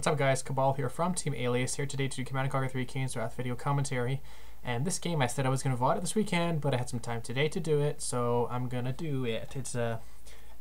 What's up guys, Cabal here from Team Alias, here today to do Command & Conquer 3 Kane's Wrath video commentary. And this game I said I was going to VOD it this weekend, but I had some time today to do it, so I'm going to do it. It's a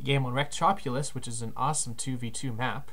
game on Wrecktropolis, which is an awesome 2v2 map.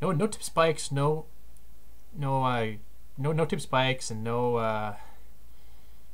No no tip spikes, no no uh no no tip spikes and no uh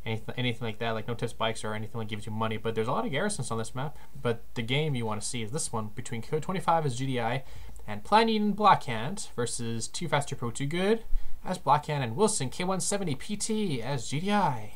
anything anything like that, like no tip spikes or anything that gives you money, but there's a lot of garrisons on this map. But the game you want to see is this one between Code 25 as GDI and Planning Blackhand versus Too Fast Too Pro Too Good as Blackhand and Wilson K170 PT as GDI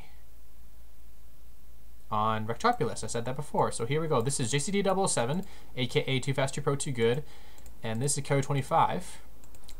on Wrecktropolis. I said that before. So here we go. This is JCD007, aka Too Fast Too Pro Too Good, and this is Code 25.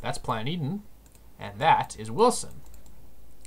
That's Plan Eden, and that is Wilson.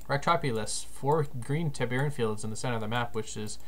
Wrecktropolis, four green Tiberium fields in the center of the map, which is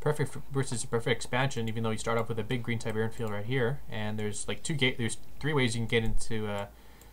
perfect versus a perfect expansion. Even though you start off with a big green Tiberium field right here, and there's like two gate. There's three ways you can get into a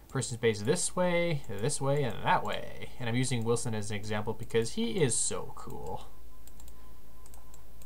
person's base: this way, this way, and that way. And I'm using Wilson as an example because he is so cool.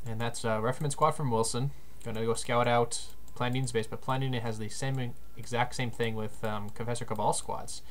And that's a Rifleman Squad from Wilson. Gonna go scout out Plan Eden's base, but Plan Eden has the same exact same thing with um, Confessor Cabal squads.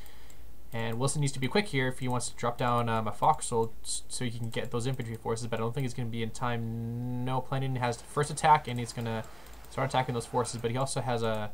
And Wilson needs to be quick here if he wants to drop down um, a foxhole so he can get those infantry forces, but I don't think he's going to be in time. No, Planning has the first attack, and he's going to start attacking those forces, but he also has a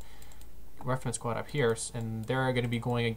reference squad up here, and they're going to be going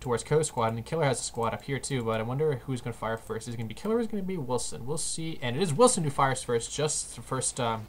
towards Co squad, and Killer has a squad up here too, but I wonder who's going to fire first. Is it going to be Killer or is it going to be Wilson? We'll see, and it is Wilson who fires first, just the first um,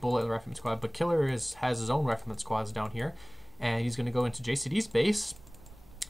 bullet of the reference squad, but Killer is has his own reference squads down here, and he's going to go into JCD's base,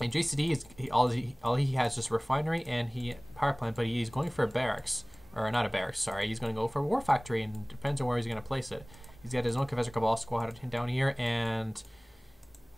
and JCD is he, all he all he has just refinery and he power plant, but he's going for a barracks or not a barracks. Sorry, he's going to go for a war factory, and depends on where he's going to place it. He's got his own Confessor Cabal squad down here, and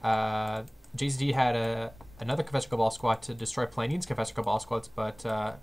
uh, JCD had a another Confessor Cabal squad to destroy Plan Eden's Confessor Cabal squads, but uh,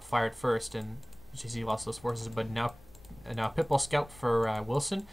fired first, and JCD lost those forces. But now, now Pitbull scout for uh, Wilson,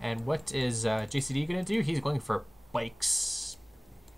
and what is uh, JCD going to do? He's going for bikes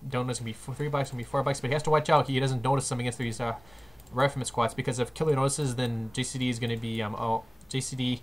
don't know it's gonna be four, three bikes, gonna be four bikes, but he has to watch out. He doesn't notice them against these uh, rifleman squads because if Killer notices, then JCD is gonna be um oh JCD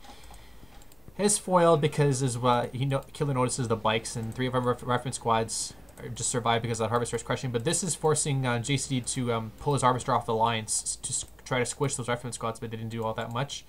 is foiled because as well he no Killer notices the bikes and three of our rifleman squads just survive because that harvester is crushing. But this is forcing uh, JCD to um, pull his harvester off the lines to try to squish those rifleman squads, but they didn't do all that much.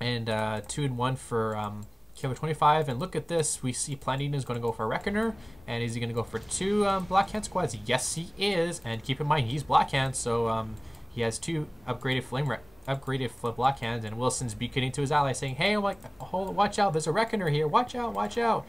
And uh, two and one for um, Killer 25, and look at this. We see Plan Eden is going to go for a Reckoner, and is he going to go for two um, Blackhand squads? Yes, he is, and keep in mind, he's Blackhand, so um, he has two upgraded Flame upgraded Blackhands, and Wilson's beaconing to his ally, saying, hey, like, hold, watch out, there's a Reckoner here, watch out, watch out.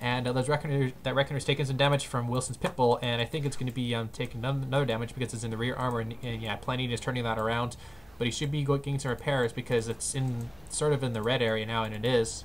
And uh, those Reckoner, that Reckoner's taking some damage from Wilson's Pitbull, and I think it's going to be um, taking another damage because it's in the rear armor, and, and yeah, Plan Eden is turning that around, but he should be getting some repairs because it's in sort of in the red area now, and it is.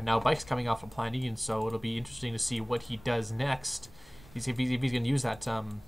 And now Bike's coming off of Plan Eden, so it'll be interesting to see what he does next. He's, if he's, if he's going to use that um,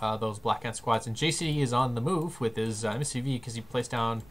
uh, those Black Hand squads. And JC is on the move with his uh, MCV because he placed down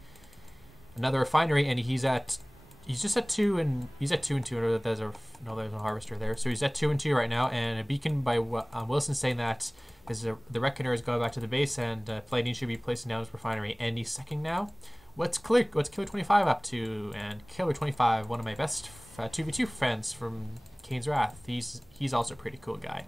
another refinery, and he's at he's just at two and he's at two and two. There's a no, there's a harvester there, so he's at two and two right now. And a beacon by uh, Wilson saying that is a, the reckoner is going back to the base, and uh, Plan Eden should be placing down his refinery any second now. What's Killer, what's Killer 25 up to? And Killer 25, one of my best uh, 2v2 friends from Kane's Wrath. He's he's also a pretty cool guy.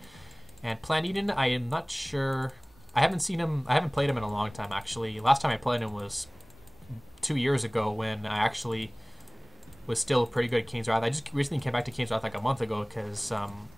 And Plan Eden, I am not sure. I haven't seen him. I haven't played him in a long time actually. Last time I played him was two years ago when I actually was still pretty good at Kane's Wrath. I just recently came back to Kane's Wrath like a month ago because um,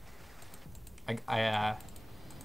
I, I uh,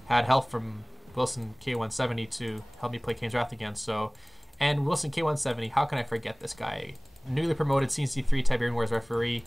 had help from Wilson K170 to help me play Kane's Wrath again. So and Wilson K170, how can I forget this guy? Newly promoted CNC3 Tiberium Wars referee,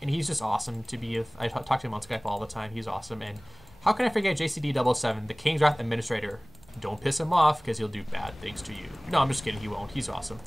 and he's just awesome to be with. I talk to him on Skype all the time. He's awesome. And how can I forget JCD007, the Kane's Wrath Administrator? Don't piss him off because he'll do bad things to you. No, I'm just kidding. He won't. He's awesome.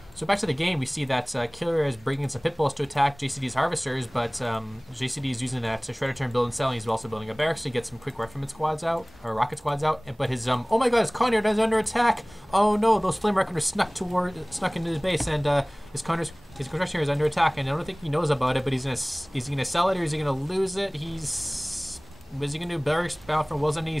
So back to the game, we see that uh, Killer is bringing some pitbulls to attack JCD's harvesters, but um, JCD is using that to shredder turn build and sell, and he's also building a barracks to get some quick rifleman squads out, or rocket squads out. But his, um, oh my god, his conner is under attack! Oh no, those flame reckoners snuck toward, snuck into his base, and uh, his conner's, his construction is under attack, and I don't think he knows about it, but he's gonna, is he gonna sell it or is he gonna lose it? He's, was he gonna do barracks bound from Wilson, he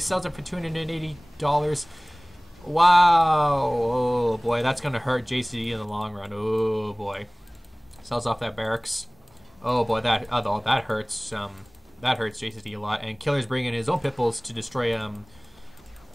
sells it for $280. Wow. Oh, boy. That's going to hurt JCD in the long run. Oh, boy. Sells off that barracks. Oh, boy. That oh, that hurts. Um, that hurts JCD a lot. And Killer's bringing his own Pitbulls to destroy um,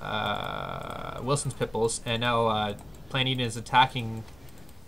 uh, Wilson's Pitbulls. And now uh, Planet is attacking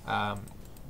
um,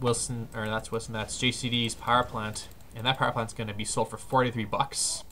Wilson, or that's Wilson, that's JCD's power plant. And that power plant's going to be sold for 43 bucks.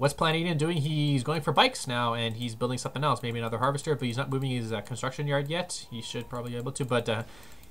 What's Eden doing? He's going for bikes now, and he's building something else. Maybe another harvester, but he's not moving his uh, construction yard yet. He should probably be able to, but uh,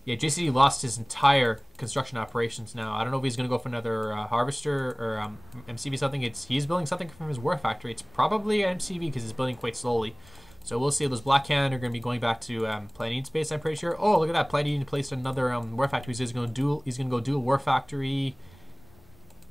yeah, JCD lost his entire construction operations now. I don't know if he's going to go for another uh, harvester or um, MCV something. It's He's building something from his war factory. It's probably MCV because he's building quite slowly. So we'll see. Those Black Cannon are going to be going back to um, Planet Space, I'm pretty sure. Oh, look at that. Planning placed another um, war factory. He's going to do. He's going to go do a war factory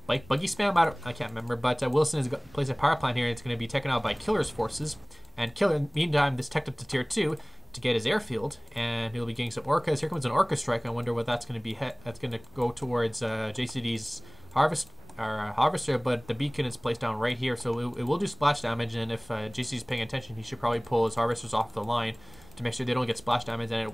bike buggy spam. I, I can't remember, but uh, Wilson got, placed a power plant here. It's going to be taken out by Killer's forces, and Killer, meantime, this tech up to tier two to get his airfield, and he'll be getting some orcas. Here comes an orca strike. I wonder what that's going to be. That's going to go towards uh, JCD's harvest or uh, harvester, but the beacon is placed down right here, so it, it will do splash damage. And if uh, JCD's paying attention, he should probably pull his harvesters off the line to make sure they don't get splash damage. And it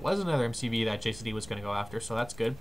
was another MCV that JCD was going to go after, so that's good.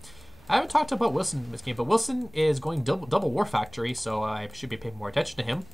I haven't talked about Wilson in this game, but Wilson is going double, double War Factory, so I should be paying more attention to him.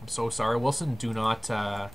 I'm so sorry, Wilson. Do not uh,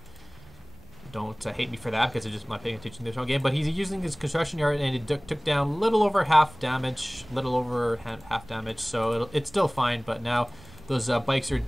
don't uh, hate me for that because I'm just not paying attention to this whole game. But he's using his construction yard, and it took down a little over half damage, little over half damage. So it's still fine. But now those uh, bikes are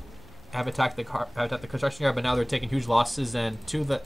have attacked the car, have attacked the construction yard, but now they're taking huge losses, and two the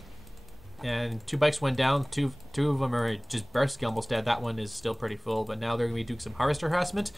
and two bikes went down. Two two of them are just basically almost dead. That one is still pretty full, but now they're going to be doing some harvester harassment.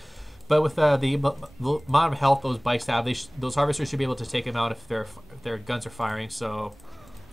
But with uh, the, the, amount of health those bikes have, they those harvesters should be able to take them out if their if their guns are firing. So,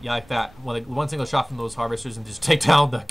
yeah, like that. Like one single shot from those harvesters and just take down the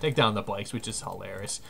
take down the bikes, which is hilarious.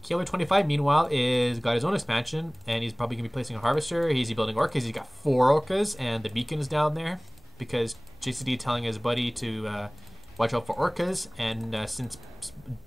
Killer 25, meanwhile, is got his own expansion, and he's probably gonna be placing a harvester. He's building orcas. He's got four orcas, and the beacon is down there because JCD telling his buddy to uh, watch out for orcas, and uh, since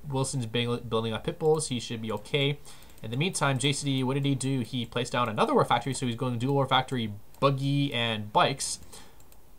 Wilson's building up pit bulls, he should be okay. In the meantime, JCD, what did he do? He placed down another war factory, so he's going to dual war factory buggy and bikes.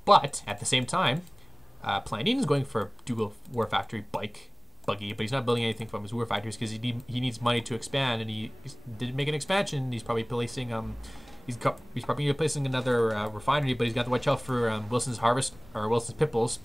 But at the same time, uh, is going for dual war factory bike buggy, but he's not building anything from his war factories because he, need, he needs money to expand, and he didn't make an expansion. He's probably placing um He's got, he's probably replacing another uh, refinery, but he's got to watch out for um, Wilson's harvest or Wilson's pitbulls.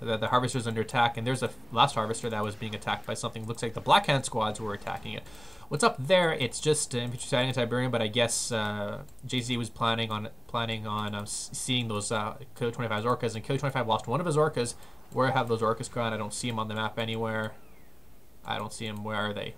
The, the harvester's under attack, and there's a last harvester that was being attacked by something. Looks like the Black Hand squads were attacking it. What's up there? It's just uh, infantry sighting in Tiberium, but I guess uh, JZ was planning on planning on um, seeing those uh, Kilo 25's orcas, and Kilo 25 lost one of his orcas. Where have those orcas gone? I don't see them on the map anywhere. I don't see them. Where are they?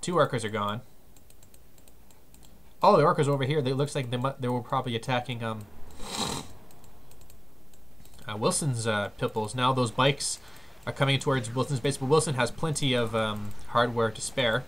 Two orcas are gone. Oh, the orcas over here. They looks like they they were probably attacking um uh, Wilson's uh, pitbulls. Now those bikes are coming towards Wilson's base, but Wilson has plenty of um, hardware to spare.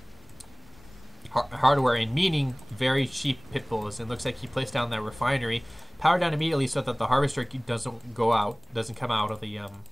hardware in meaning very cheap pitbulls. And looks like he placed down that refinery, powered down immediately so that the harvester doesn't go out, doesn't come out of the um,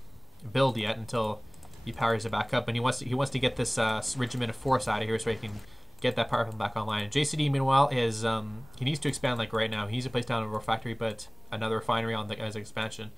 build yet until he powers it back up. And he wants to, he wants to get this uh, regiment of force out of here so he can get that power plant back online. JCD, meanwhile, is um, he needs to expand like right now. He needs to place down a factory, but another refinery on the as expansion.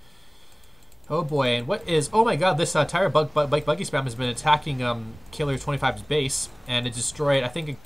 Oh boy, and what is? Oh my God, this uh, tire bug, bug bike buggy spam has been attacking um, Killer 25's base, and it destroyed. I think it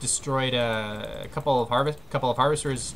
destroyed uh, a couple of harvest, couple of harvesters.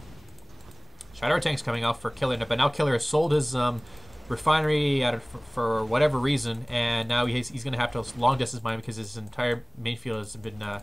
Shadow tanks coming out for Killer, but now Killer has sold his um, refinery for, for, whatever reason, and now he's, he's going to have to long distance mine because his entire main field has been uh,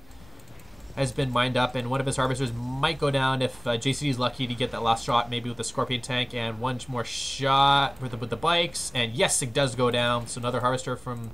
has been mined up, and one of his harvesters might go down if uh, JCD is lucky to get that last shot, maybe with the Scorpion tank, and one more shot with the, with the bikes, and yes, it does go down. So another harvester from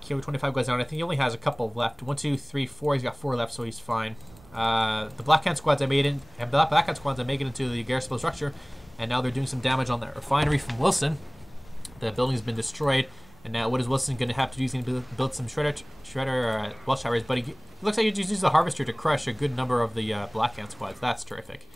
Kilo 25 goes down. I think he only has a couple left. One, two, three, four. He's got four left, so he's fine. Uh, the Black Hand squads I made in, and Black, Black Hand squads I make it into the Garrison structure, and now they're doing some damage on that refinery from Wilson. The building's been destroyed. And now what is Wilson going to have to do? He's going to build, some shredder, shredder uh, welch towers, but he, looks like he just used the harvester to crush a good number of the uh, Black Hand squads. That's terrific.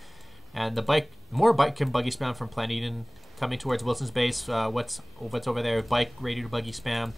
And the bike, more bike can buggy spam from Plan Eden coming towards Wilson's base. Uh, what's what's over there? Bike ready to buggy spam.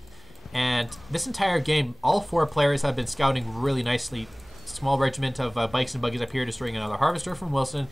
And this entire game, all four players have been scouting really nicely. Small regiment of uh, bikes and buggies up here, destroying another harvester from Wilson,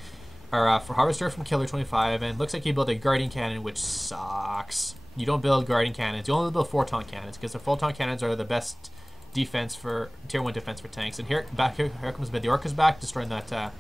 or uh, for harvester from Killer 25, and looks like he built a guardian cannon, which sucks. You don't build guardian cannons. You only build photon cannons because the photon cannons are the best defense for tier one defense for tanks. And here back here, here comes the Orca's back, destroying that uh,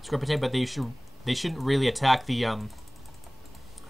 Scorpion tank, but they should they shouldn't really attack the um,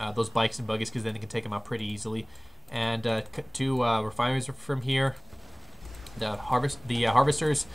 uh, those bikes and buggies because then they can take them out pretty easily. And uh, two uh, refineries from here. The harvest the uh, harvesters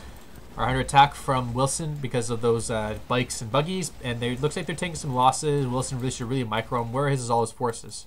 are under attack from Wilson because of those uh, bikes and buggies, and they looks like they're taking some losses. Wilson really should really micro him. Where is all his forces?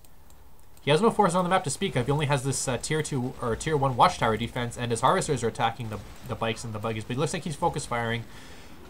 He has no forces on the map to speak of. He only has this uh, tier two or tier one watchtower defense, and his harvesters are attacking the the bikes and the buggies. But it looks like he's focus firing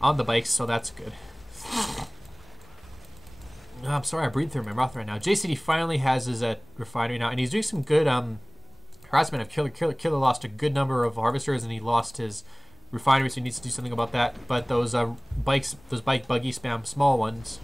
on the bikes, so that's good. Oh, I'm sorry, I breathe through my mouth right now. JCD finally has his uh, refinery now, and he's doing some good um, harassment of Killer. Killer. Killer lost a good number of harvesters, and he lost his refinery, so he needs to do something about that. But those uh, bikes, those bike buggy spam, small ones,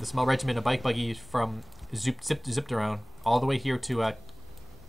the small regiment of bike buggies from zip, zipped, zipped around all the way here to uh,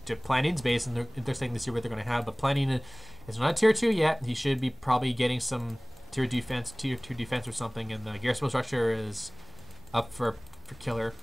to Planning's base, and they're, they're saying to see what they're going to have. But Planning is not tier two yet. He should be probably getting some tier defense, tier two defense or something, and the garrison structure is up for for killer.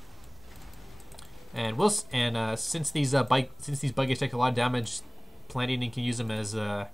And we'll and uh, since these uh, bike since these buggies take a lot of damage, Planning can use them as uh,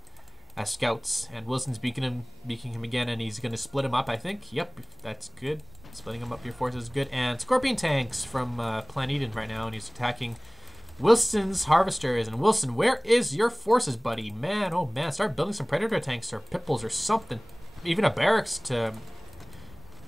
as scouts. And Wilson's beaking him, beaking him again, and he's gonna split him up. I think. Yep, that's good. Splitting him up your forces is good. And Scorpion tanks from uh, Plan Eden right now, and he's attacking Wilson's harvesters. And Wilson, where is your forces, buddy? Man, oh man, start building some Predator tanks or Pitbulls or something. Even a barracks to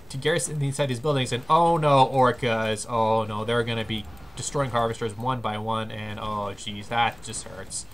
to garrison inside these buildings, and oh no, orcas. Oh no, they're gonna be destroying harvesters one by one, and oh geez, that just hurts.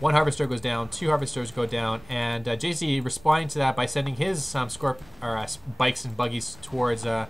One harvester goes down, two harvesters go down, and uh, JC responding to that by sending his um, scorp or uh, bikes and buggies towards uh,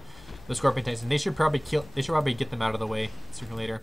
the scorpion tanks, and they should probably kill. They should probably get them out of the way sooner or later.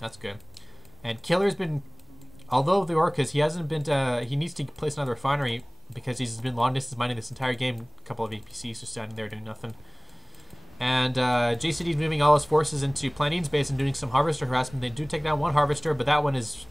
That's good. And Killer's been, although the orcas, he hasn't been. To, he needs to place another refinery because he's been long distance mining this entire game. A couple of APCs just standing there doing nothing. And uh, JCD is moving all his forces into Planning's base and doing some harvester harassment. They do take down one harvester, but that one is...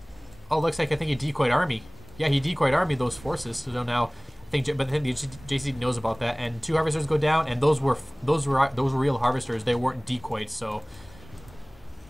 Oh, looks like I think he decoyed army. Yeah, he decoyed army those forces. So now, I think, but I think the JCD knows about that. And two harvesters go down, and those were those were those were real harvesters. They weren't decoyed, so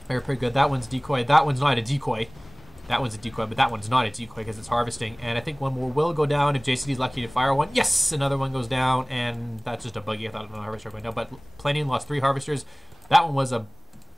they're pretty good. That one's decoyed. That one's not a decoy. That one's a decoy, but that one's not a decoy because it's harvesting. And I think one more will go down if JCD is lucky to fire one. Yes! Another one goes down, and that's just a buggy. I thought another harvester going down. But Planning lost three harvesters. That one was a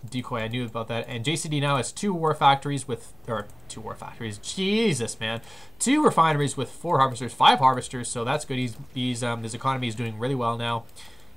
decoy. I knew about that. And JCD now has two war factories with, or two war factories. Jesus, man. Two refineries with four harvesters, five harvesters. So that's good. He's, he's um, his economy is doing really well now.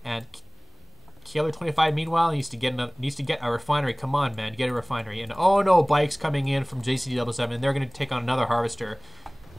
And Killer 25 meanwhile needs to get needs to get a refinery. Come on, man, get a refinery. And oh no, bikes coming in from JCD77 and they're going to take on another harvester.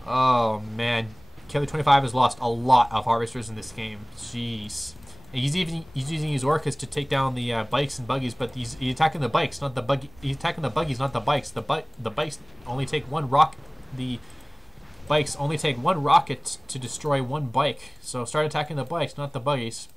Oh man, Killer 25 has lost a lot of harvesters in this game. Jeez. He's even he's using his orcas to take down the uh, bikes and buggies, but he's, he's attacking the bikes, not the buggy. He's attacking the buggies, not the bikes. The bu the bikes only take one rock. The bikes only take one rocket to destroy one bike. So start attacking the bikes, not the buggies.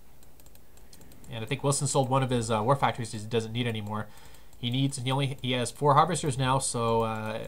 And I think Wilson sold one of his uh, war factories he doesn't need anymore. He needs he only he has four harvesters now, so uh,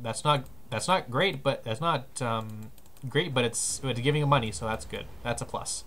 that's not that's not great, but that's not um, great, but it's, it's giving him money, so that's good. That's a plus.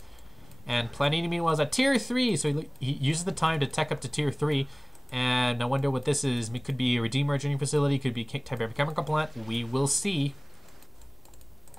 And Planini meanwhile is at tier three, so he, he uses the time to tech up to tier three. And I wonder what this is. It could be a Redeemer engineering facility, could be Tiberium chemical plant. We will see.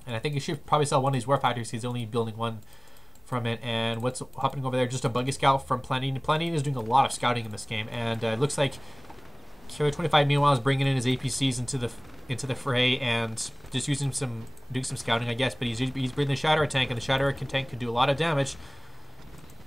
And I think he should probably sell one of these war factories. He's only building one from it. And what's happening over there? Just a buggy scout from Planning. Planning is doing a lot of scouting in this game, and uh, it looks like Killer 25 meanwhile is bringing in his APCs into the into the fray and just using some doing some scouting, I guess. But he's he's bringing the Shatter tank, and the Shatter tank can do a lot of damage.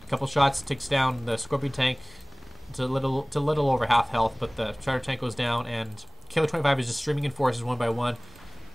A couple shots takes down the Scorpion tank to little to little over half health, but the Shatter tank goes down, and Killer 25 is just streaming in forces one by one.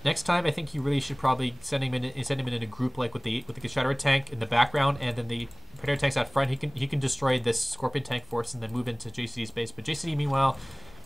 Next time, I think you really should probably send him in send him in, in a group like with the with the Shadow tank in the background, and then the Predator tanks out front. He can he can destroy this Scorpion tank force and then move into JCD's base. But JCD meanwhile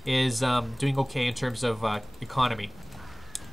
is um, doing okay in terms of uh, economy.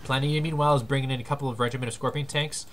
Planning meanwhile is bringing in a couple of regiment of Scorpion tanks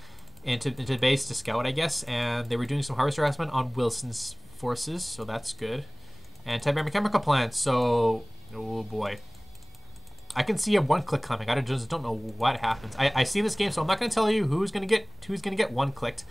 into into the base to scout, I guess, and they were doing some harvest harassment on Wilson's forces, so that's good. And Tiberium chemical plant, so oh boy, I can see a one click coming. I just don't know what happens. I, I see this game, so I'm not going to tell you who's going to get who's going to get one clicked.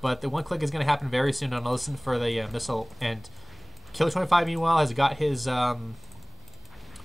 But the one click is going to happen very soon. I'll listen for the uh, missile. And Killer 25, meanwhile, has got his um,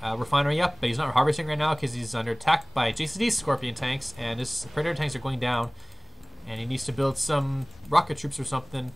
uh, refinery up, but he's not harvesting right now because he's under attack by JCD Scorpion tanks, and his Predator tanks are going down. And he needs to build some rocket troops or something.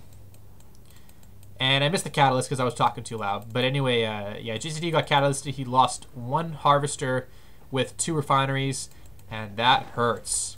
And I missed the catalyst because I was talking too loud. But anyway, uh, yeah, JCD got catalyst. He lost one harvester with two refineries, and that hurts.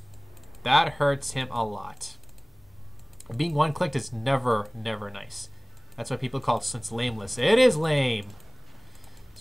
That hurts him a lot. Being one clicked is never, never nice. That's why people call it since lameless. It is lame.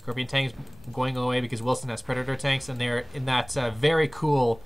Scorpion tanks going away because Wilson has Predator tanks, and they're in that uh, very cool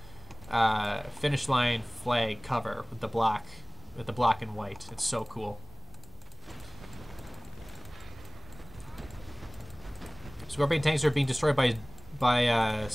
uh, finish line flag cover with the black, with the black and white. It's so cool. Scorpion tanks are being destroyed by by uh,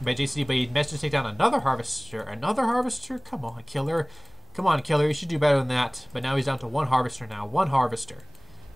by JCD, but he managed to take down another harvester. Another harvester? Come on, killer. Come on, killer. You should do better than that. But now he's down to one harvester now. One harvester.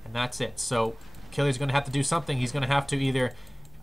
And that's it. So killer's going to have to do something. He's going to have to either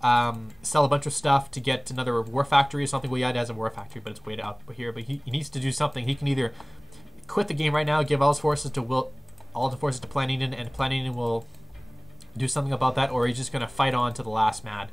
um, sell a bunch of stuff to get another war factory or something. Well, yeah, it has a war factory, but it's way out here. But he, he needs to do something. He can either quit the game right now, give all his forces to Will, all the forces to Planinen, and Planinen will do something about that, or he's just going to fight on to the last mad.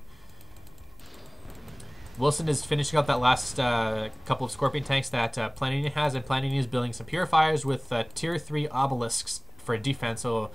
Wilson is finishing up that last uh, couple of Scorpion tanks that uh, has, and Planinen is building some Purifiers with uh, Tier 3 Obelisks for defense, so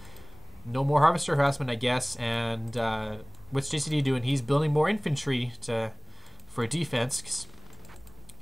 no more Harvester harassment, I guess, and uh, what's JCD doing? He's building more infantry to for defense, because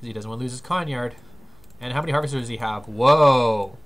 he doesn't want to lose his Conyard. And how many Harvesters does he have? Whoa!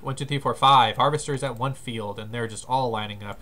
One, two, three, four, five. Harvesters at one field, and they're just all lining up.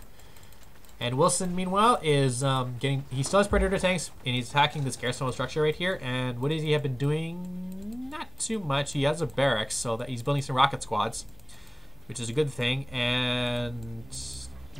And Wilson, meanwhile, is um, getting. He still has Predator tanks, and he's attacking this garrison structure right here. And what does he have been doing? Not too much. He has a barracks, so that he's building some rocket squads, which is a good thing. And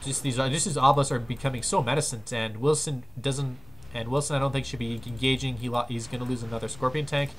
just these, just his obelisks are becoming so medicine. And Wilson doesn't. And Wilson, I don't think should be engaging. He he's going to lose another Scorpion tank.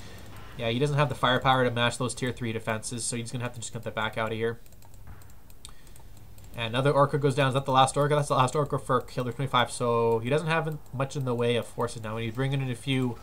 Yeah, he doesn't have the firepower to match those tier three defenses, so he's going to have to just get that back out of here. And another Orca goes down. Is that the last Orca? That's the last Orca for Killer 25. So he doesn't have much in the way of forces now. And he's bringing in a few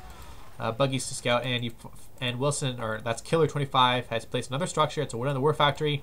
uh, buggies to scout. And he, and Wilson, or that's Killer 25, has placed another structure. It's a one in the War Factory.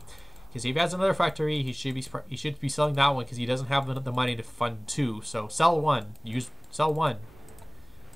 Because if he has another factory, he should be he should be selling that one because he doesn't have the money to fund two. So sell one. Use sell one.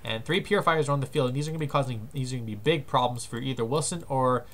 And three purifiers are on the field, and these are going to be causing these are going to be big problems for either Wilson or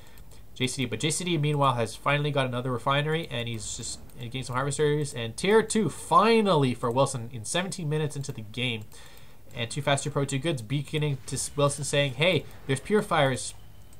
JCD. But JCD, meanwhile, has finally got another refinery, and he's just getting some harvesters. And tier 2, finally, for Wilson, in 17 minutes into the game. And two faster Pro, two Good's beaconing to Wilson saying, hey, there's purifiers.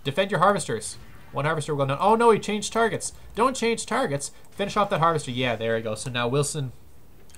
Defend your harvesters. One harvester will go down. Oh, no, he changed targets. Don't change targets. Finish off that harvester. Yeah, there we go. So now Wilson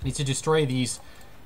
needs to destroy these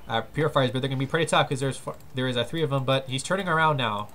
uh, purifiers, but they're going to be pretty tough because there's there is a three of them. But he's turning around now.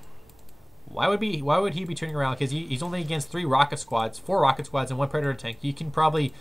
Why would be why would he be turning around? Because he, he's only against three rocket squads, four rocket squads, and one predator tank. He can probably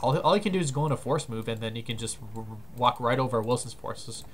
all, all he can do is go in a force move, and then he can just walk right over Wilson's forces.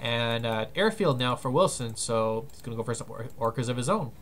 And uh, airfield now for Wilson, so he's gonna go for some or orcas of his own.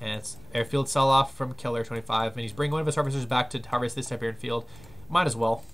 And it's airfield sell off from Killer 25, and he's bringing one of his harvesters back to harvest this type of airfield. Might as well.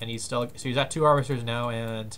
And he's still so he's at two harvesters now, and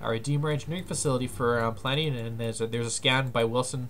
Our Redeemer engineering facility for um, planning, and there's a, there's a scan by Wilson.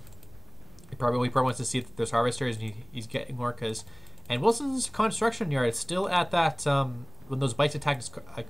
He probably, he probably wants to see if there's harvesters, and he, he's getting more because. And Wilson's construction yard is still at that um, when those bikes attack his uh,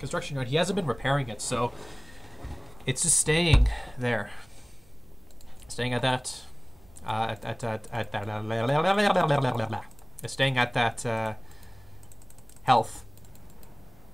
construction yard. He hasn't been repairing it, so it's just staying there, staying at that, uh, at, at, at, at that, staying at that uh, health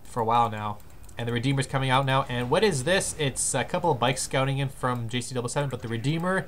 for a while now. And the Redeemer's coming out now. And what is this? It's a couple of bikes scouting in from JC7, but the Redeemer,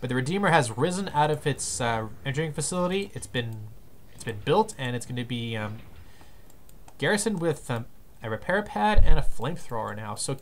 but the Redeemer has risen out of its uh, engineering facility. It's been, it's been built, and it's going to be um, garrisoned with um, a repair pad and a flamethrower now. So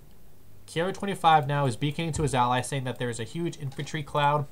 Kilo 25 now is beaconing to his ally, saying that there is a huge infantry cloud.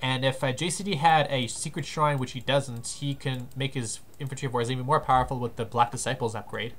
And if uh, JCD had a secret shrine, which he doesn't, he can make his infantry force even more powerful with the Black Disciples upgrade.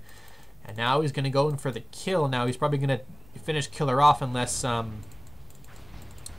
And now he's going to go in for the kill. Now he's probably going to finish Killer off unless um,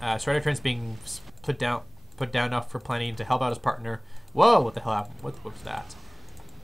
uh, Trent's being put down put down enough for planning to help out his partner. Whoa, what the hell happened? What, what was that?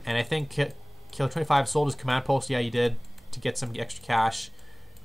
And I think Killer 25 sold his command post. Yeah, he did to get some extra cash.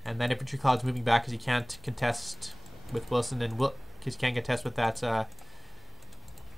And then Infantry Cloud's moving back because he can't contest with Wilson and Will because he can't contest with that uh,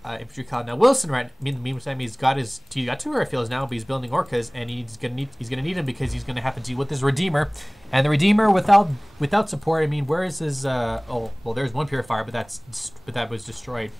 uh, infantry cloud. Now Wilson, right? I Mean meantime, he's got his he got two airfields now, but he's building orcas, and he's gonna need he's gonna need him because he's gonna have to deal with his redeemer, and the redeemer without without support. I mean, where is his? Uh, oh, well, there's one purifier, but that's but that was destroyed,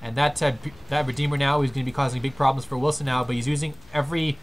and that uh, that redeemer now is gonna be causing big problems for Wilson now. But he's using every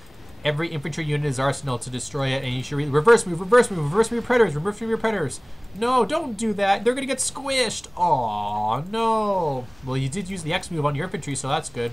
every infantry unit in his arsenal to destroy it, and you should re reverse move, reverse move, reverse move your predators, reverse move your predators. No, don't do that. They're gonna get squished. Oh no. Well, you did use the X move on your infantry, so that's good.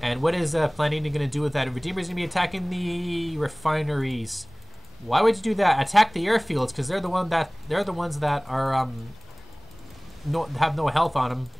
And what is uh, planning going to do with that? Redeemer's to be attacking the refineries. Why would you do that? Attack the airfields because they're the one that they're the ones that are um no have no health on them.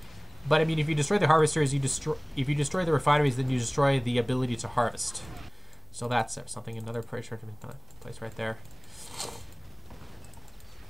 But I mean, if you destroy the harvesters, you destroy. If you destroy the refineries, then you destroy the ability to harvest. So that's something. Another pressure place right there.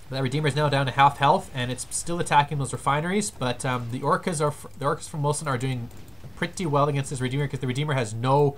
That Redeemer is now down to half health, and it's still attacking those refineries. But um, the Orcas are the Orcas from Wilson are doing pretty well against this Redeemer because the Redeemer has no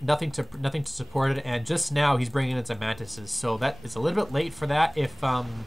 nothing to nothing to support it, and just now he's bringing in some mantises. So that it's a little bit late for that. If um,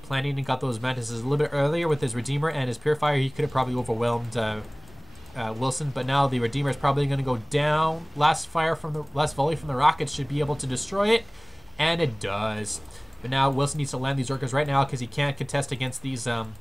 planning and got those mantises a little bit earlier with his Redeemer and his Purifier, he could have probably overwhelmed uh, uh, Wilson. But now the Redeemer is probably going to go down. Last fire from the last volley from the rockets should be able to destroy it, and it does. But now Wilson needs to land these Orcas right now because he can't contest against these um,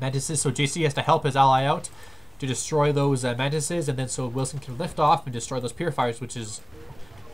mantises. So JC has to help his ally out to destroy those uh, mantises, and then so Wilson can lift off and destroy those purifiers, which is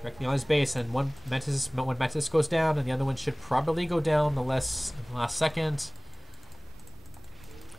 directly on his base. And one mantis, one mantis goes down, and the other one should probably go down the the last second.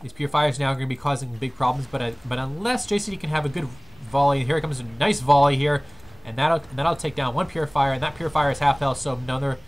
These purifiers now are going to be causing big problems, but uh, but unless JCD can have a good volley, here comes a nice volley here, and that'll and that'll take down one purifier, and that purifier is half health, so another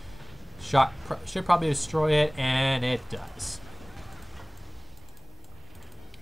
shot pr should probably destroy it, and it does.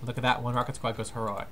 Look at that, one rocket squad goes heroic.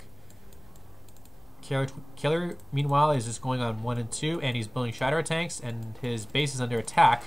Killer, Killer, meanwhile, is just going on 1 and 2, and he's building shatter tanks, and his base is under attack.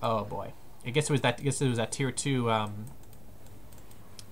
Oh boy. I guess it was that I guess it was that tier 2 um,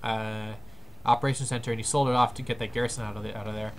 uh, operation center, and he sold it off to get that garrison out of, the, out of there.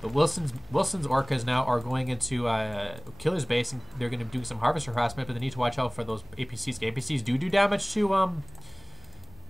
But Wilson's Wilson's orcas now are going into uh, Killer's base, and they're going to be doing some harvester harassment, but they need to watch out for those APCs. APCs do do damage to um,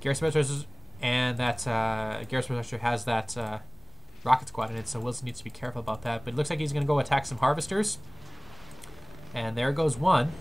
garrison and that uh, Garrus Protector has that uh, rocket squad in it, so Wilson needs to be careful about that. But it looks like he's going to go attack some harvesters. And there goes one.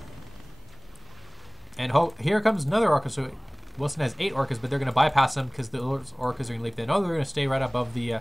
And here comes another orca. So Wilson has eight orcas, but they're going to bypass them because the orcas are going to leap in. Oh, they're going to stay right above the uh,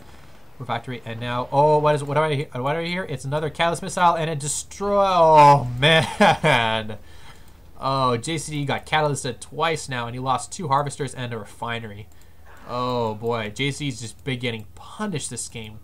factory. And now, oh, what is what do I what do I hear? It's another catalyst missile, and it destroy. Oh man. Oh, JCD got catalysted twice now, and he lost two harvesters and a refinery. Oh boy, JCD's just been getting punished this game.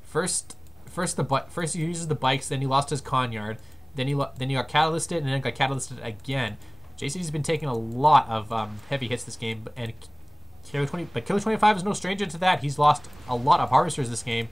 First, first the first he uses the bikes, then he lost his Konyard, then he then he got catalysted, and then got catalysted again. JC's been taking a lot of um, heavy hits this game, and Killer 20, but Killer 25 is no stranger to that. He's lost a lot of harvesters this game,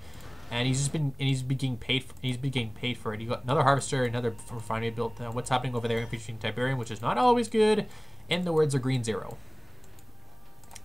and he's just been and he's been getting paid. For, he's been getting paid for it. He got another harvester, another refinery built. Uh, what's happening over there featuring Tiberium, which is not always good. In the words of Green Zero.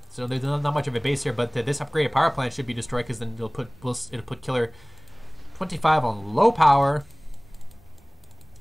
So there's not much of a base here, but this upgraded power plant should be destroyed because then it'll put it'll put killer 25 on low power,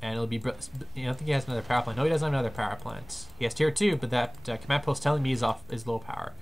and it'll be. You know, I think he has another power plant. No, he doesn't have another power plant. He has tier two, but that uh, command post telling me is off is low power.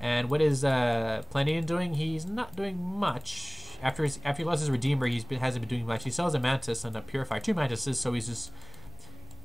And what is uh, Planning doing? He's not doing much. After his, after he lost his Redeemer, he hasn't been doing much. He sells a Mantis and a Purifier, two Mantises, so he's just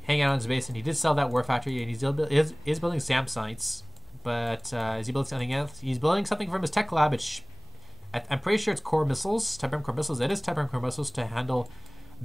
hanging out on his base. And he did sell that War Factory, and he's is, is building SAM sites but uh, is he building something else? He's building something from his tech lab. It's, I'm pretty sure it's core missiles, Tiberium core missiles. It is Tiberium core missiles to handle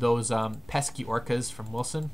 those um, pesky orcas from Wilson.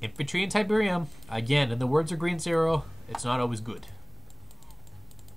Infantry and Tiberium. Again, in the words of Green Zero, it's not always good.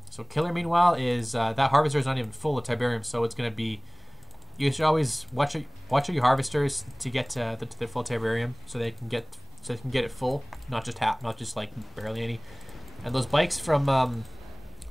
So Killer, meanwhile, is uh, that harvester is not even full of Tiberium, so it's going to be. You should always watch your, watch your harvesters to get uh, the, to full Tiberium, so they can get so you can get it full, not just half, not just like barely any. And those bikes from um,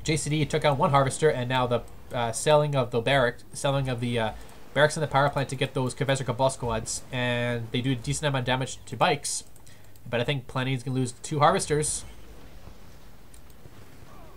JCD took out one harvester, and now the uh, selling of the barrack, selling of the uh, barracks and the power plant to get those Confessor Cabal squads, and they do a decent amount of damage to bikes. But I think Planning's gonna lose two harvesters.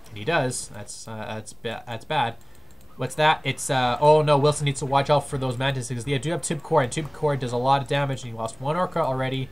And he does. That's uh, that's ba that's bad. What's that? It's uh oh no, Wilson needs to watch out for those mantises because they do have tube core and tube core does a lot of damage and he lost one orca already.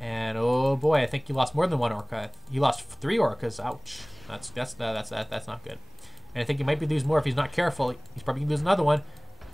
And oh boy, I think he lost more than one orca. He lost three orcas. Ouch. That's that's that's that, that's not good. And I think he might be lose more if he's not careful. He's probably gonna lose another one.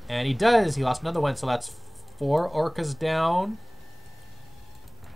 And he does. He lost another one, so that's four orcas down.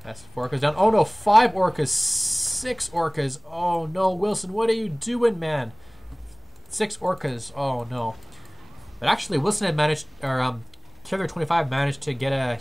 That's four orcas down. Oh no, five orcas, six orcas. Oh no, Wilson, what are you doing, man? Six orcas. Oh no. But actually, Wilson had managed, or um, Killer 25 managed to get a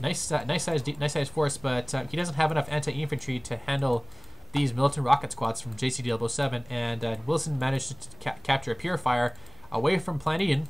nice, uh, nice size, nice size force, but uh, he doesn't have enough anti-infantry to handle these militant rocket squads from JCD 007, and uh, Wilson managed to ca capture a purifier away from Plan Eden,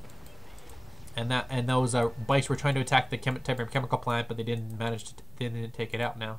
and that and those uh, bikes were trying to attack the chem chemical plant, but they didn't manage to they didn't take it out now.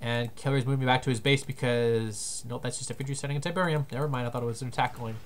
And Killer's moving back to his base because nope, that's just a infantry setting in Tiberium. Never mind, I thought it was an attack going.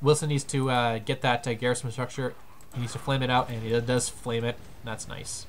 Wilson needs to uh, get that uh, garrison structure. He needs to flame it out, and he does flame it. That's nice.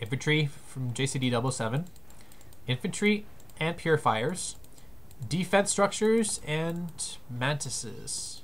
Infantry from JCD 007. Infantry and purifiers. Defense structures and mantises.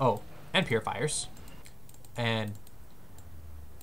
Oh, and purifiers. And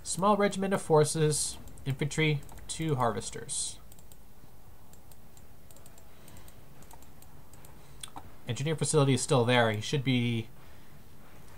small regiment of forces, infantry, two harvesters. Engineer facility is still there. He should be.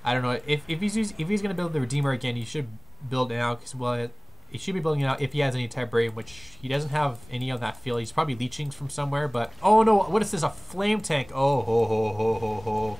I don't know if if he's if he's gonna build the Redeemer again, he should build now because well, he should be building it out if he has any Tiberium, which he doesn't have any of that field. He's probably leeching from somewhere. But oh no, what is this? A flame tank? Oh ho ho ho ho ho!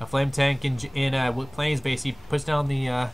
A flame tank in in uh, Plains base. He puts down the uh,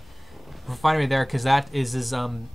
refinery there because that is his um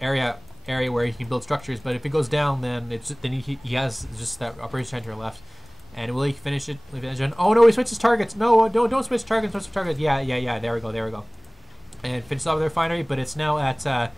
area area where he can build structures. But if it goes down, then it's then he, he has just that operation center left. And will he finish it? Oh no, he switches targets. No, don't don't switch targets. Don't switch targets. Yeah, yeah, yeah. There we go. There we go. And finishes off the refinery, but it's now at uh,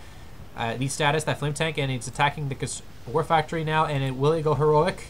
uh, status. That flame tank, and it's attacking the war factory now. And it will it go heroic?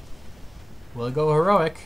Will it go heroic?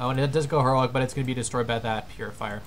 Oh, and it does go heroic, but it's going to be destroyed by that purifier.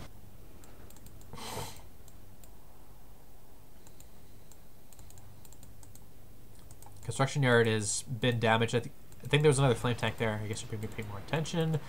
Construction yard has been damaged. I think I think there was another flame tank there. I guess you could pay more attention.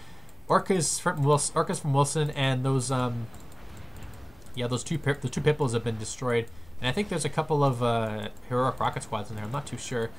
Orcas from Wilson, Orcas from Wilson, and those um, yeah, those two the two Pipples have been destroyed. And I think there's a couple of uh, heroic rocket squads in there. I'm not too sure,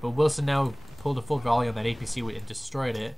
but Wilson now pulled a full volley on that APC and destroyed it.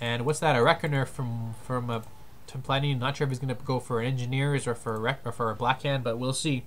And what's that? A Reckoner from from a Templani. Not sure if he's gonna go for engineers or for a rec or for a black hand, but we'll see.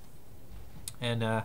And uh,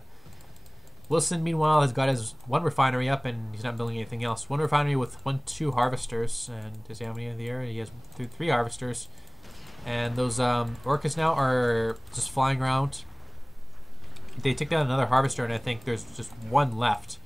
Wilson, meanwhile, has got his one refinery up and he's not building anything else. One refinery with one, two harvesters. And does he have any in the area? He has three, three harvesters. And those um, orcas now are just flying around. They took down another harvester, and I think there's just one left.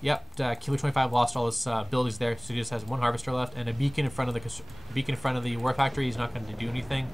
Yep, uh, Kilo 25 lost all his uh, abilities there, so he just has one harvester left and a beacon in front of the beacon in front of the war factory. He's not going to do anything.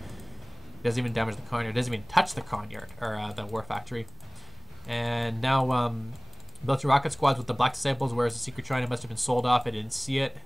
Doesn't even damage the con yard. Doesn't even touch the con yard or uh, the war factory. And now um, built rocket squads with the Black Disciples, whereas the Secret Shrine must have been sold off. I didn't see it.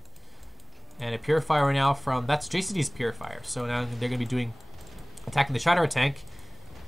And a Purifier now from... That's JCD's Purifier. So now they're going to be doing... Attacking the Shadow Tank.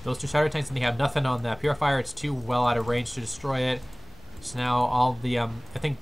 Those two Shadow Tanks, and they have nothing on that Purifier. It's too well out of range to destroy it. So now all the... Um, I think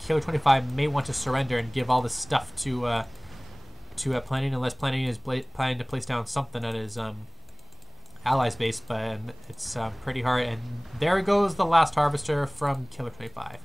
Killer 25 may want to surrender and give all this stuff to... Uh, to uh, planning unless planning is planning to place down something that is um, allies base, but it's uh, pretty hard. And there goes the last harvester from Killer 25.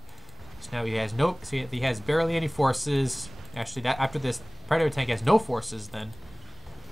So now he has no, so he has barely any forces. Actually, that after this Predator tank has no forces. Then,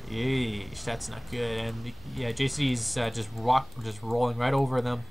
yeesh, that's not good. And yeah, JCD's uh, just rock, just rolling right over them.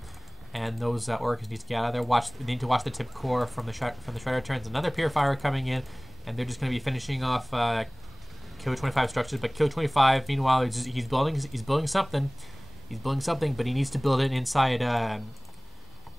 And those uh, orcas need to get out of there. Watch, they need to watch the tip core from the from the shredder turns. Another purifier coming in, and they're just going to be finishing off uh, Kilo 25 structures, but Kilo 25, meanwhile, he's, just, he's building he's building something. He's building something, but he needs to build it inside uh,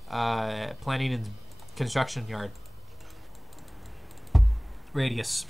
uh, planning and construction yard radius.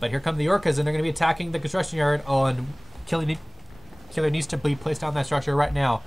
But here come the Orcas, and they're going to be attacking the construction yard. Oh, and Killer, Killer needs to be placed on that structure right now.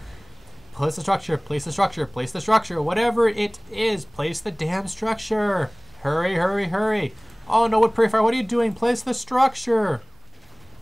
Place the structure, place the structure, place the structure, whatever it is, place the damn structure. Hurry, hurry, hurry. Oh no, what Purifier, what are you doing? Place the structure.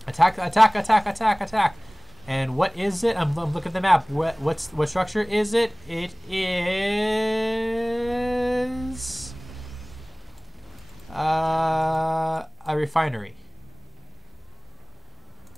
Attack, attack, attack, attack, attack. And what is it? I'm, I'm looking at the map. What what's what structure is it? It is uh, a refinery.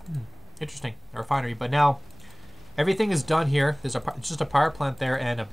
Hmm, interesting, a refinery. But now everything is done here. There's a just a power plant there and a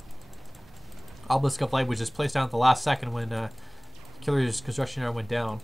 obelisk of light, which is placed down at the last second when uh, Killer's construction yard went down.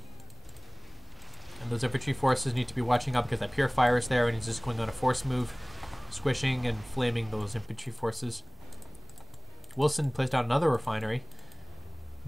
And those infantry forces need to be watching out because that purifier is there and he's just going on a force move, squishing and flaming those infantry forces. Wilson placed out another refinery,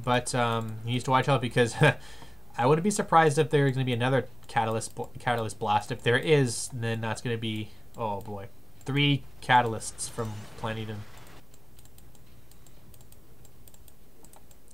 but um, he needs to watch out because I wouldn't be surprised if there's going to be another catalyst catalyst blast. If there is, then that's going to be oh boy, three catalysts from Plan Eden.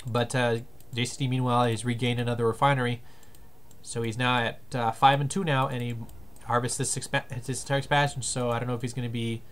But uh, JCD, meanwhile, has regained another refinery, so he's now at uh, five and two now, and he harvests this expa- his entire expansion. So I don't know if he's going to be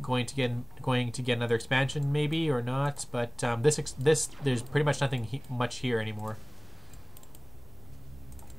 going to get going to get another expansion, maybe or not. But um, this this there's pretty much nothing he much here anymore.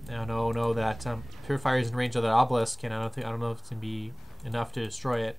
I don't know that um, Purifier is in range of that obelisk, and I don't think I don't know if it's gonna be enough to destroy it.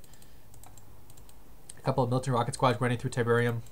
A couple of militant rocket squads running through Tiberium.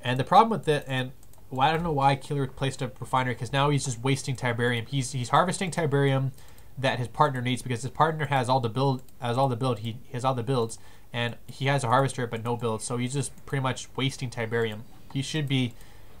And the problem with it, and well, I don't know why Killer placed a refinery, because now he's just wasting Tiberium. He's he's harvesting Tiberium that his partner needs because his partner has all the build has all the build he has all the builds and he has a harvester but no build so he's just pretty much wasting Tiberium. He should be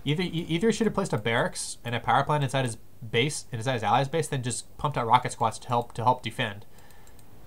either either should have placed a barracks and a power plant inside his base inside his allies base then just pumped out rocket squads to help to help defend.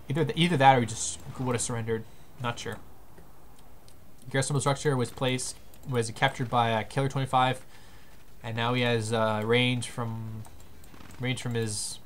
Either the, either that or he just would have surrendered. Not sure. Garrison structure was placed was captured by uh, Killer 25 and now he has uh, range from range from his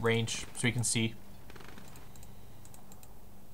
range so he can see.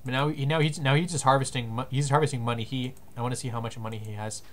But now, he, now he's now he's just harvesting. He's harvesting money. He I want to see how much money he has.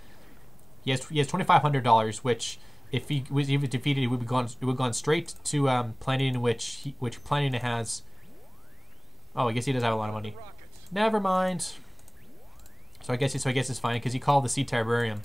He has he has twenty five hundred dollars, which if he was even defeated, he would be gone. It would gone straight to um, Planning, which he, which Planning has. Oh, I guess he does have a lot of money. Never mind. So I guess so I guess it's fine because he called the sea tiberium,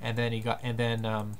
and then he got and then um,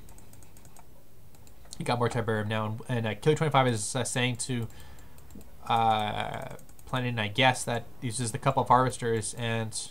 he got more Tiberium now, and, and uh, Killer 25 is uh, saying to uh, Planet, I guess, that he's just a couple of harvesters, and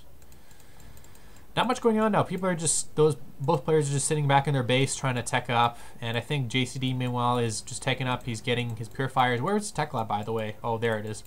not much going on now. People are just, those, both players are just sitting back in their base trying to tech up, and I think JCD, meanwhile, is just teching up. He's getting his purifiers. Where's the tech lab, by the way? Oh, there it is.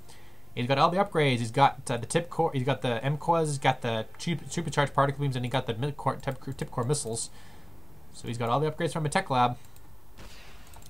He's got all the upgrades. He's got uh, the tip core. He's got the MQuas. He's got the supercharged particle beams, and he got the mid core, tip, tip core missiles. So he's got all the upgrades from a tech lab.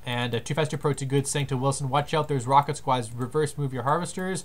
And uh, Too Fast, Too Pro, Too Good saying to Wilson, watch out, there's rocket squads, reverse move your harvesters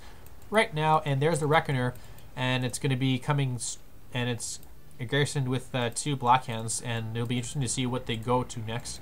right now. And there's the Reckoner, and it's going to be coming, and it's garrisoned with uh, two Black Hands, and it'll be interesting to see what they go to next.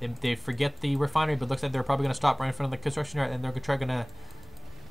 They, they forget the refinery, but looks like they're probably going to stop right in front of the construction yard, and they're going to,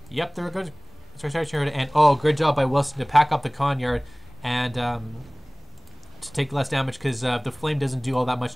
yep, they're good construction yard, and oh, good job by Wilson to pack up the con yard, and um, to take less damage because uh, the flame doesn't do all that much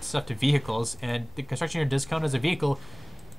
stuff to vehicles, and the construction yard does count as a vehicle.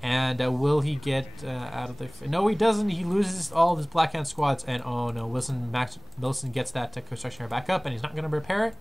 And uh, will he get uh, out of the? no, he doesn't. He loses all of his Black Hand squads, and oh no, Wilson Max Wilson gets that construction yard back up, and he's not going to repair it.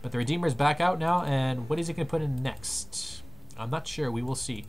But the Redeemer's back out now, and what is he going to put in next? I'm not sure. We will see.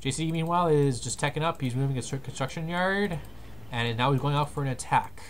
JC, meanwhile, is just teching up. He's moving his construction yard, and now he's going out for an attack.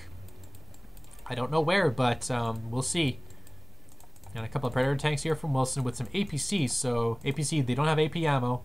I don't know where, but um, we'll see. And a couple of Predator tanks here from Wilson with some APCs. So APC, they don't have AP ammo.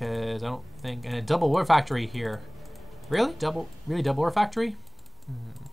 Because I don't think... And a double war factory here. Really? Double, really double war factory? Hmm.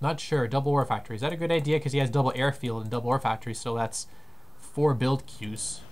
Not sure. Double war factory. Is that a good idea? Because he has double airfield and double war factory. So that's four build queues.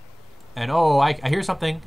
And oh, I, I hear something.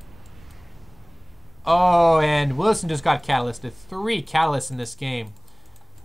Oh, and Wilson just got catalyst. catalysted. Three catalysts in this game.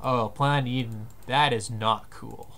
Oh, Plan Eden. That is not cool.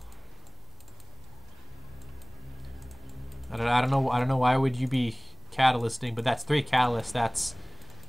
I don't, I don't know. I don't know why would you be catalysting, but that's three catalysts. That's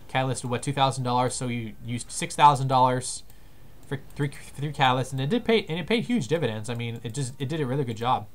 catalyst what two thousand dollars. So you used six thousand dollars for three three catalysts, and it did pay and it paid huge dividends. I mean, it just it did a really good job.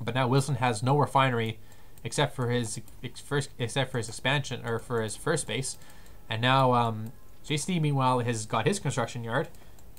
But now Wilson has no refinery except for his first except for his expansion or for his first base, and now um, JC meanwhile has got his construction yard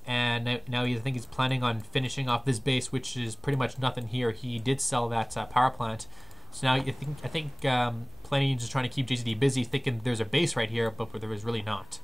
and now he, I think he's planning on finishing off this base, which is pretty much nothing here. He did sell that uh, power plant, so now you think I think um, Planning just trying to keep JCD busy, thinking there's a base right here, but there is really not.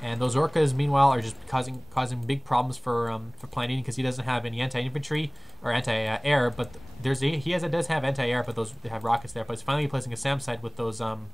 And those orcas, meanwhile, are just causing causing big problems for um, for Planning because he doesn't have any anti-infantry or anti-air, but there's a, he has does have anti-air, but those they have rockets there. But he's finally placing a SAM site with those um,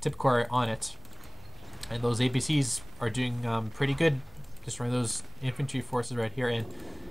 tip core on it, and those APCs are doing um, pretty good destroying those infantry forces right here. And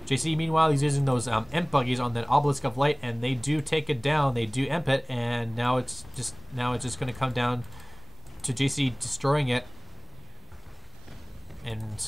JC, meanwhile, he's using those um, EMP buggies on the Obelisk of Light, and they do take it down. They do EMP it, and now it's just now it's just going to come down to JC destroying it. And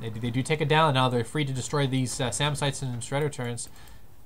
They, they do take it down. Now they're free to destroy these uh, SAM sites and shredder turns,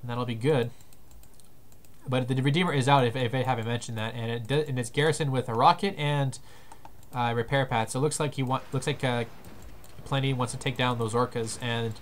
and that'll be good. But the Redeemer is out, if, if I haven't mentioned that, and it and it's garrisoned with a rocket and uh, repair pad. So it looks like he want looks like uh, Plenty wants to take down those orcas, and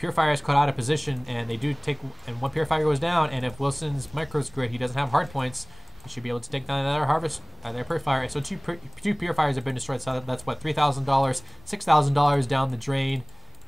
Purifier is caught out of position, and they do take. And one Purifier goes down, and if Wilson's micros grid, he doesn't have hard points, he should be able to take down another harvest, uh, their Purifier. So two two Purifiers have been destroyed. So that's what three thousand dollars, six thousand dollars down the drain,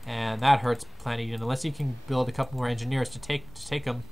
and that hurts. And unless you can build a couple more engineers to take to take them.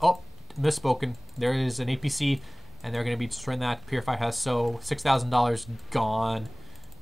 Oh, misspoken. There is an APC and they're going to be destroying that. Purify has so $6,000 gone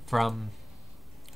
from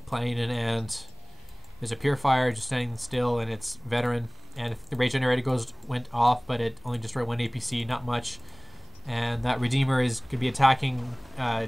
playing and there's a Purifier just standing still and it's veteran. And the Rage Generator goes went off, but it only destroyed one APC, not much. And that Redeemer is going to be attacking uh,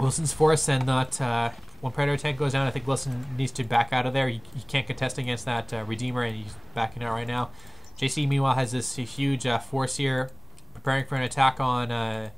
Wilson's force and not uh, when Predator tank goes down, I think Wilson needs to back out of there. He, he can't contest against that uh, Redeemer, and he's backing out right now. JC meanwhile has this huge uh, force here, preparing for an attack on uh,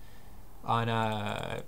on uh,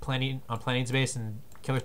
planning on Planning's base, and Killer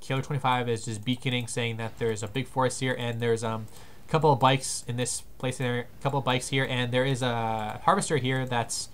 Killer 25 is just beaconing, saying that there's a big forest here, and there's um, a couple of bikes in this place there, a couple of bikes here, and there is a harvester here that's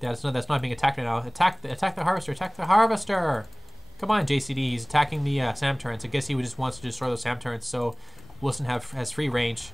that's not that's not being attacked right now. Attack the attack the harvester! Attack the harvester! Come on, JCD. He's attacking the uh, SAM turrets. I guess he just wants to destroy those SAM turrets, so Wilson have has free range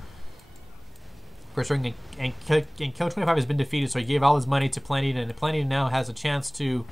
and, and, and Kill 25 has been defeated, so he gave all his money to Plenty, and Plenty now has a chance to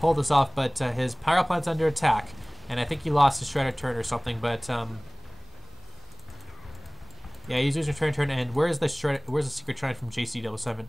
pull this off, but uh, his power plant's under attack, and I think he lost his Shredder turn or something, but um, yeah, he's using Shredder turn, and where's the Shredder, where's the secret turn from JC77?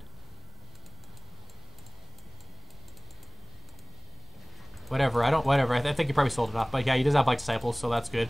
Whatever, I don't, whatever, I, th I think he probably sold it off, but yeah, he does have like, Disciples, so that's good.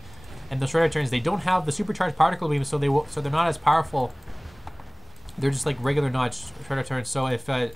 And the Shredder turns, they don't have the supercharged particle beam, so they so they're not as powerful they're just like regular notch shredder turns. So if uh,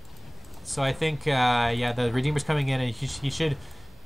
so, I think uh, yeah, the Redeemer's coming in, and he, he should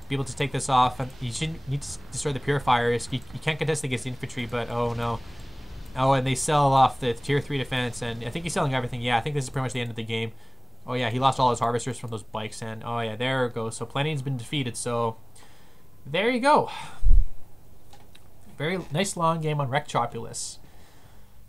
be able to take this off. And he should need to destroy the Purifiers. He, he can't contest against infantry, but oh no. Oh, and they sell off the tier three defense, and I think he's selling everything. Yeah, I think this is pretty much the end of the game. Oh yeah, he lost all his harvesters from those bikes, and oh yeah, there it goes. So Planning's been defeated. So there you go. Very nice long game on Wrecktropolis.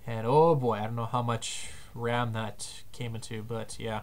And oh boy, I don't know how much RAM that came into, but yeah.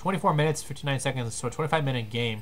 24 minutes, 59 seconds, so a 25 minute game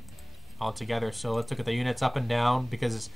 altogether. So let's look at the units up and down because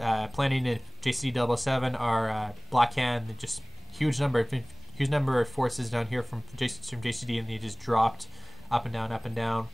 uh, planning in JCD 7 are uh, Black Hand, just huge number, huge number of forces down here from, JC, from JCD, and they just dropped up and down, up and down.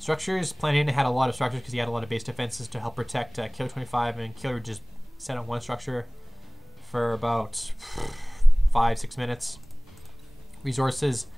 Structures, Planning had a lot of structures because he had a lot of base defenses to help protect uh, Killer 25, and Killer just set on one structure for about five, six minutes resources.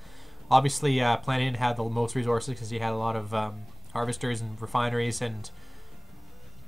Obviously, uh, had the most resources because he had a lot of um, harvesters and refineries, and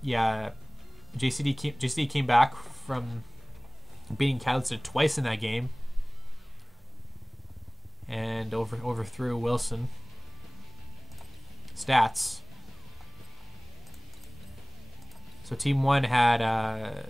yeah, JCD came, JCD came back from beating Kautzed twice in that game, and over overthrew Wilson. Stats. So Team 1 had uh,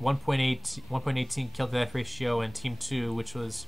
1.8 1.18 kill to death ratio, and Team 2, which was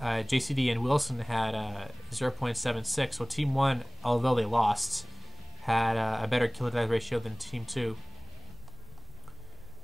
uh, JCD and Wilson had uh, 0.76. So Team 1, although they lost, had uh, a better kill to death ratio than Team 2.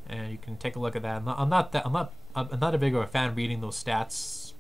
And you can take a look at that. I'm not, I'm not that I'm not I'm not a big of a fan reading those stats,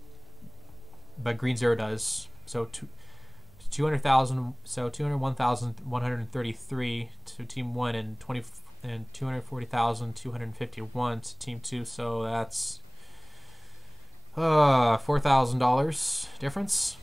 but Green Zero does. So two, 200,000 so 201,133 to team 1 and 20 and 240,251 to team 2 so that's uh, $4,000 difference.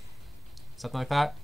Something like that.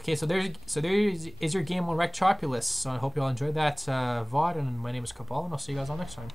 Okay, so there's so there is your game on Wrecktropolis. So I hope you all enjoyed that uh, VOD, and my name is Cabal, and I'll see you guys all next time.